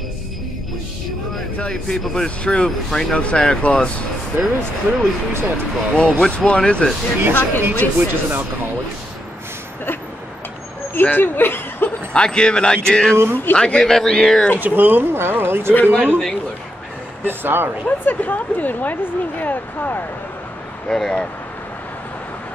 I tell you people, but it's true. There ain't no Santa Claus. There is clearly three Santa Claus. Well, which one is it? each, each of which is an alcoholic. Each That- of which. I give and I Each give. whom? I give every year. Each of whom? I don't know. Each Who of whom? the English? Sorry. What's a cop doing? Why doesn't he get out of the car? There they are.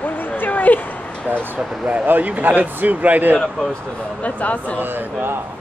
What are they doing? That is fucking rad. Oh, you got got- it zoomed right You in. gotta post it all. That's awesome. Wow. That's awesome.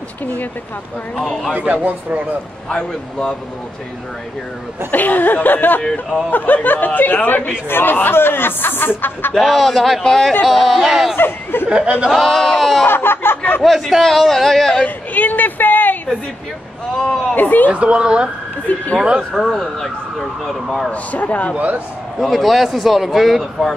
Which can you get the cop car? Oh, I You got would, one's thrown up. I would love a little taser right here with the cops coming in, dude. Oh my god, that would be awesome. That Oh, would the be high five. awesome. Oh, And the oh. What's that? Oh, yeah. In the face! Is he puke? Oh. Is he? Is the one on the left? Is he He was hurling like there's no tomorrow. Shut up. He was? Oh, Put the glasses on him, One on dude. the far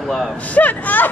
left. Shut up!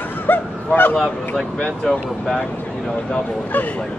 Far left. It was like bent over back, you know, a double. and Just like.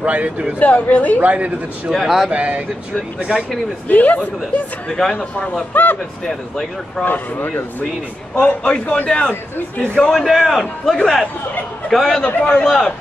Right into his. no, really? Right into the children's Yeah, bag. the, the, the guy can't even stand. He is- Look at this. The guy on the far left can't even stand. His legs are crossed and he is leaning. Oh, oh, he's going down. He's going down. Look at that. Guy on the far left.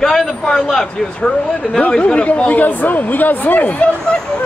Guy on the far left. He was hurling and now Look, he's look, gonna we got, fall we got over. zoom. We got zoom.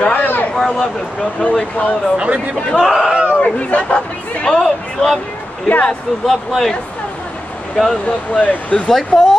Guy on the far left is going totally falling over. How many people can- Oh! He's got three Oh, he oh, left. He Yeah. lost his left leg. He got his left leg. Does his leg fall off?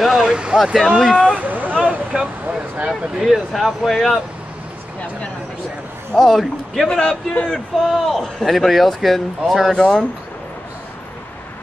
No. He, Oh, damn leaf. oh, oh, come. What is happening? He is halfway up. Oh, Give it up, dude. Fall. anybody else getting turned on?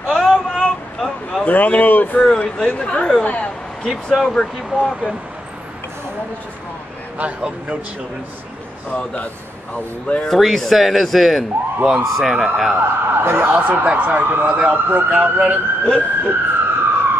Oh, oh, oh, oh. They're on the move. The crew. He's leading the crew. Keep sober. Keep walking. Oh, that is just wrong. I hope no children see this. Oh, that's hilarious. Three Santas in, one Santa out. They also backside came out. They all broke out running.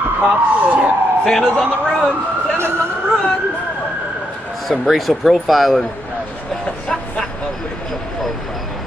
Cops. Santa's on the run. Santa's on the run. Some racial profiling.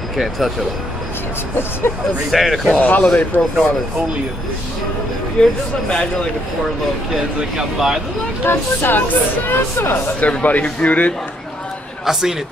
You can't touch him. Santa Claus. Holiday profiling. Only You're just imagining the poor little kids that come by. They're like, oh, That sucks. Santa. To everybody who viewed it. I seen it.